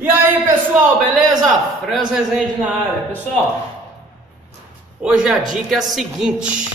E aí pessoal, beleza? Franz Rezende na área. Pessoal, hoje a dica é a seguinte: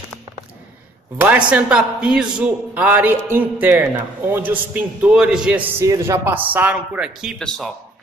vai sentar piso área interna, onde os pintores gesseiros já passaram por aqui, pessoal.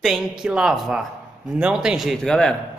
Tem que lavar, não tem jeito, galera.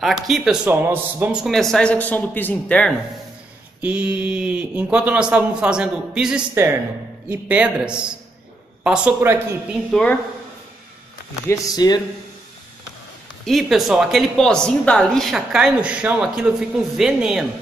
Aqui, pessoal, nós vamos começar a execução do piso interno. E enquanto nós estávamos fazendo piso externo e pedras, Passou por aqui pintor, gesseiro. E pessoal, aquele pozinho da lixa cai no chão, aquilo fica um veneno.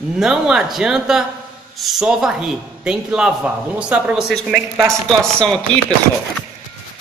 Não adianta só varrer, tem que lavar. Vou mostrar para vocês como é que tá a situação aqui, pessoal.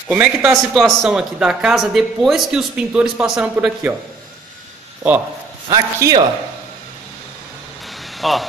Como é que tá a situação aqui da casa depois que os pintores passaram por aqui, ó. Ó, aqui, ó. Ó.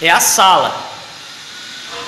É a sala.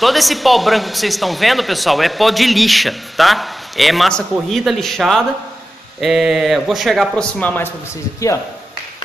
Todo esse pó branco que vocês estão vendo, pessoal, é pó de lixa, tá? É massa corrida, lixada. É, vou chegar a aproximar mais para vocês aqui, ó.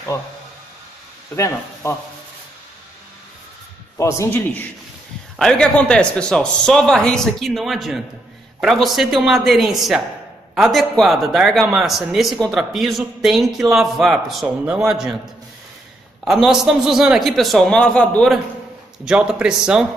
Ó. Tá vendo? Ó. Pozinho de lixo. Aí o que acontece, pessoal? Só varrer isso aqui não adianta. Para você ter uma aderência adequada da argamassa nesse contrapiso, tem que lavar, pessoal. Não adianta. A, nós estamos usando aqui, pessoal, uma lavadora de alta pressão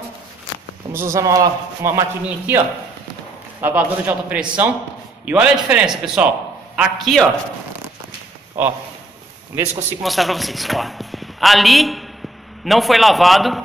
Estamos usando uma, uma maquininha aqui, ó. Lavadora de alta pressão. E olha a diferença, pessoal. Aqui, ó. Ó. Vamos ver se consigo mostrar pra vocês. Ó. Ali não foi lavado.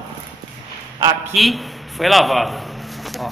Aqui foi lavado. Ó.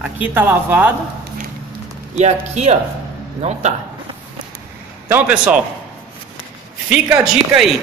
Aqui tá lavado. E aqui, ó, não tá. Então, pessoal, fica a dica aí.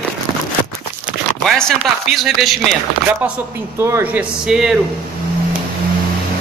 Vai assentar piso revestimento. Já passou pintor, gesseiro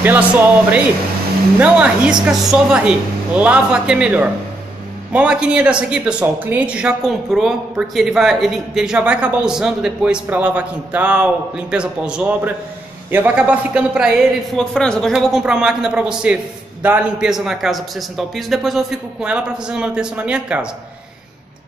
pela sua obra aí? Não arrisca só varrer. Lava que é melhor. Uma maquininha dessa aqui, pessoal, o cliente já comprou porque ele, vai, ele, ele já vai acabar usando depois para lavar quintal, limpeza pós-obra. E vai acabar ficando para ele. Ele falou: Franz, eu já vou comprar uma máquina para você dar a limpeza na casa para você sentar o piso. Depois eu fico com ela para fazer manutenção na minha casa.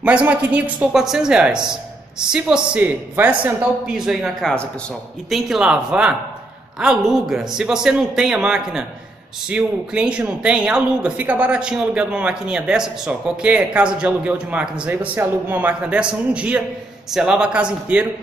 Mas a maquininha custou 400 reais. Se você vai assentar o piso aí na casa, pessoal, e tem que lavar, aluga. Se você não tem a máquina, se o cliente não tem, aluga. Fica baratinho alugar uma maquininha dessa, pessoal. Qualquer casa de aluguel de máquinas aí, você aluga uma máquina dessa um dia, você lava a casa inteira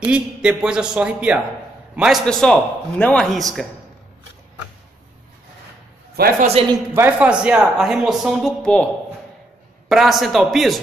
e depois é só arrepiar. Mas, pessoal, não arrisca. Vai fazer, vai fazer a, a remoção do pó para assentar o piso?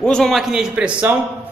Usa uma maquininha de pressão,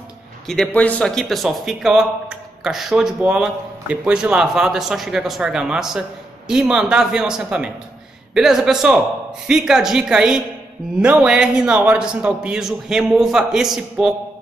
que depois disso aqui, pessoal, fica ó, cachorro de bola. Depois de lavado, é só chegar com a sua argamassa e mandar ver no assentamento. Beleza, pessoal? Fica a dica aí, não erre na hora de assentar o piso, remova esse pó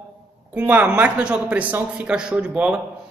com uma máquina de alta pressão que fica show de bola.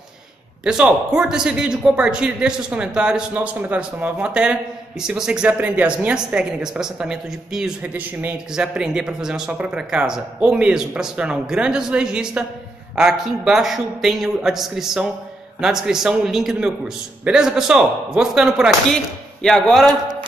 Pessoal, curta esse vídeo, compartilhe, deixe seus comentários, novos comentários para nova matéria. E se você quiser aprender as minhas técnicas para assentamento de piso, revestimento, quiser aprender para fazer na sua própria casa, ou mesmo para se tornar um grande azulejista, aqui embaixo tem a descrição, na descrição o link do meu curso. Beleza, pessoal? Vou ficando por aqui e agora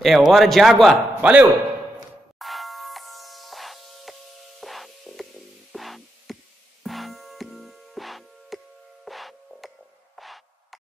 é hora de água. Valeu!